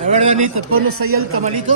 A ver, Danita, ponnos ahí el tamalito.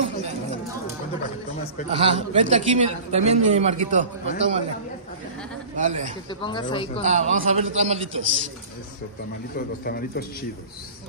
Ajá, vente aquí mi- también mi Marquito. Pues tómale. Vale. Que te pongas ahí con... Ah, vamos a ver los tamalitos. Eso, tamalitos, los tamalitos chidos.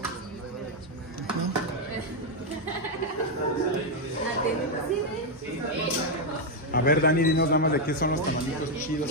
A ver, Dani, dinos nada más de qué son los tamalitos chidos.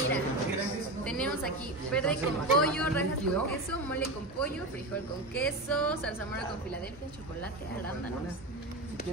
Tenemos aquí verde con pollo, rajas con queso, mole con pollo, frijol con queso, salsa mora con Filadelfia, chocolate, arándanos,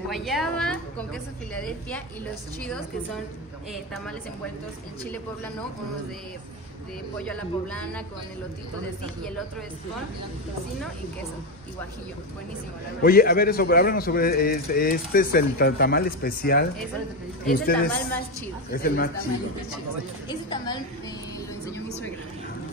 guayaba con queso Filadelfia y los chidos que son eh, tamales envueltos en chile poblano, uno de, de pollo a la poblana con elotito de así y el otro es con tocino y queso y guajillo. Buenísimo, la verdad. Oye, a ver, sobre, háblanos sobre este, este es el ta- tamal especial. Es el, que es el ustedes- tamal más chido. Es el más tamal chido. más chido. Ese tamal eh, lo enseñó mi suegra.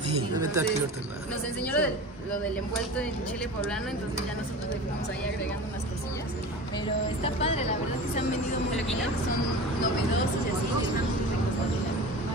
Sí, Entonces, nos enseñó lo del, lo del envuelto en chile poblano, entonces ya nosotros le fuimos ahí agregando unas cosillas. Pero está padre, la verdad que se han vendido muy bien, son novedosos y así, y están muy ricos también.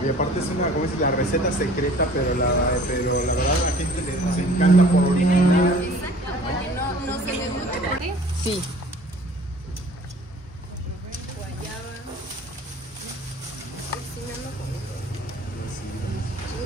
Y aparte es una, como dices, la receta secreta, pero la, pero la verdad la gente se, se encanta por original. Exacto, porque no, no se ve mucho. Sí.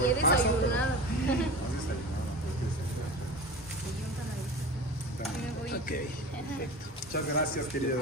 Y he desayunado. Ok, perfecto. Muchas gracias, querida.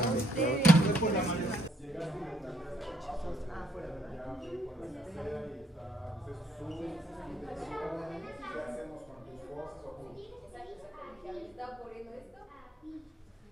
Está ocurriendo esto.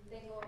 Tengo,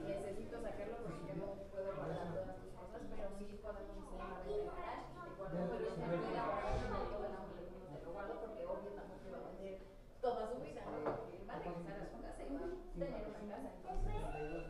necesito sacarlo porque no puedo guardar todas mis cosas, pero sí podemos hacer una venta en el garage. Te guardo, pero es muy elaborado, no todo el que uno te lo guardo porque obvio tampoco iba a vender toda su vida, ¿no? Porque va a regresar a su casa y va a tener una casa. Entonces,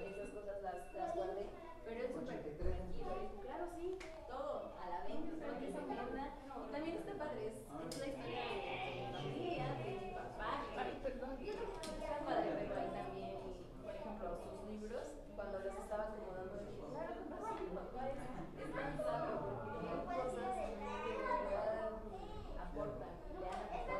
esas cosas las, las guardé. Pero es súper tranquilo. Y claro, sí, todo a la venta, todo que se. Y también está padre, es, es la historia de mi familia, de mi papá, ay, perdón. Está padre verlo ahí también. Y, por ejemplo, sus libros, cuando los estaba acomodando, dije, claro. Mi papá es, es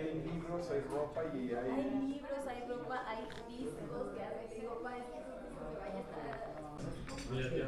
hay libros, hay ropa y Hay hay... libros, hay ropa, hay discos que hacen, digo, pa, es que que vayan a... Las que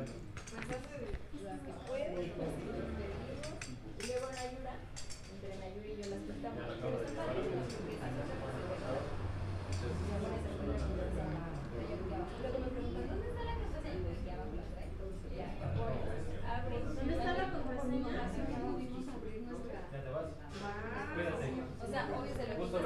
los que pedimos, y luego la ayuda, entre la ayuda y yo las quitamos, pero están padrísimas porque se puede. Y que luego me preguntan, ¿dónde está la pues ya ya, pones, abres. ¿Dónde está la contraseña? Así que pudimos abrir nuestra... O sea, obvio se lo quitan.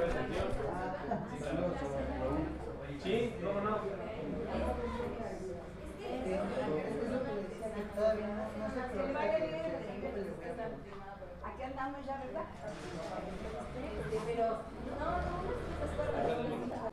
Sí, no, no. Aquí andamos ya, ¿verdad? Pero, no, no, no,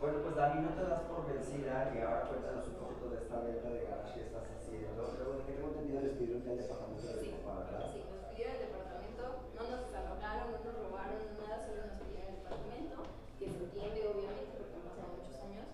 Bueno, pues Dani, no te das por vencida y ahora cuéntanos un poquito de esta venta de garage que estás haciendo. Luego de que tengo entendido les pidieron ya el departamento de Sí, para atrás. sí, nos pidieron el departamento, no nos desalojaron, no nos robaron nada, solo nos pidieron el departamento, que se entiende obviamente porque han pasado muchos años,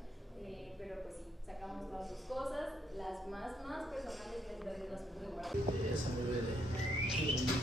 eh, pero pues sí, sacamos todas sus cosas, las más, más personales que gracias las pude guardar. Esa me ve de...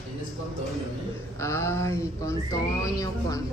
Tienes con Toño, ¿eh? Ay, con Toño, con...